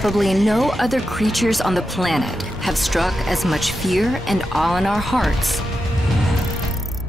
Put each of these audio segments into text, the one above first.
Probably no other creatures on the planet have struck as much fear and awe in our hearts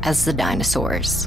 as the dinosaurs.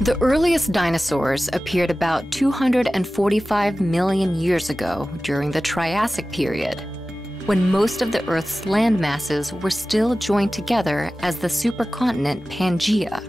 The earliest dinosaurs appeared about 245 million years ago during the Triassic period, when most of the Earth's land masses were still joined together as the supercontinent Pangaea.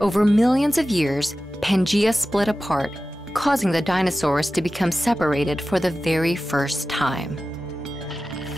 Over millions of years, Pangaea split apart, causing the dinosaurs to become separated for the very first time.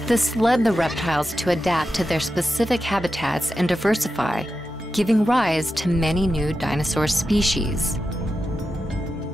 This led the reptiles to adapt to their specific habitats and diversify, giving rise to many new dinosaur species.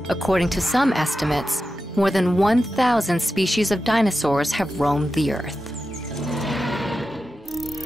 According to some estimates, more than 1,000 species of dinosaurs have roamed the Earth.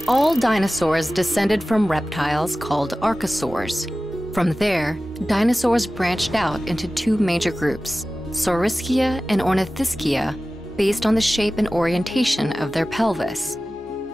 All dinosaurs descended from reptiles called archosaurs. From there, dinosaurs branched out into two major groups, Saurischia and Ornithischia, based on the shape and orientation of their pelvis.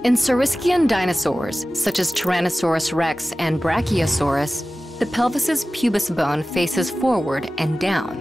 In Saurischian dinosaurs, such as Tyrannosaurus rex and Brachiosaurus, the pelvis's pubis bone faces forward and down.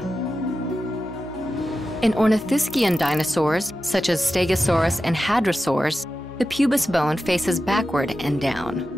In Ornithischian dinosaurs, such as Stegosaurus and Hadrosaurs, the pubis bone faces backward and down.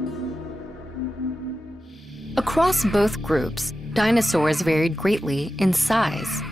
Across both groups, dinosaurs varied greatly in size.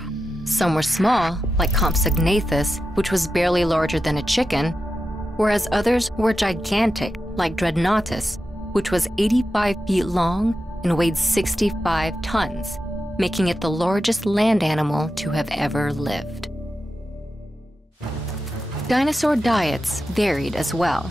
Some were small, like Compsognathus, which was barely larger than a chicken, whereas others were gigantic, like Dreadnoughtus, which was 85 feet long and weighed 65 tons, making it the largest land animal to have ever lived. Dinosaur diets varied as well.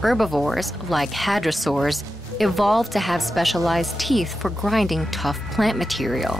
Herbivores, like hadrosaurs, evolved to have specialized teeth for grinding tough plant material.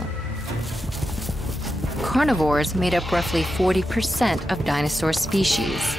Carnivores made up roughly 40% of dinosaur species.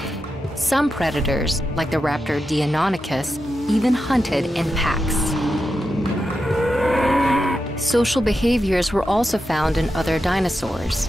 Some predators, like the raptor Deinonychus, even hunted in packs. Social behaviors were also found in other dinosaurs.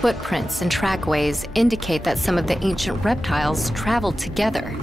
Footprints and trackways indicate that some of the ancient reptiles traveled together.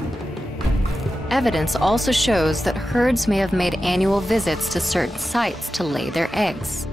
Evidence also shows that herds may have made annual visits to certain sites to lay their eggs.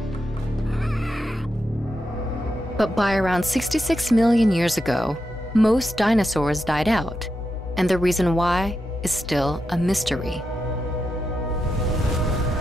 But by around 66 million years ago, most dinosaurs died out, and the reason why is still a mystery.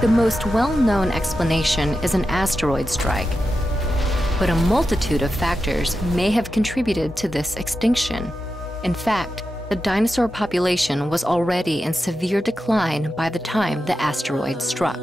The most well known explanation is an asteroid strike, but a multitude of factors may have contributed to this extinction. In fact, the dinosaur population was already in severe decline by the time the asteroid struck.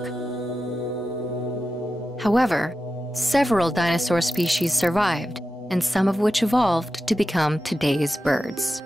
However, several dinosaur species survived, and some of which evolved to become today's birds.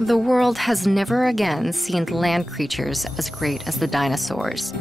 The world has never again seen land creatures as great as the dinosaurs.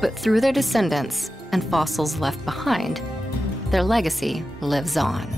But through their descendants and fossils left behind, their legacy lives on.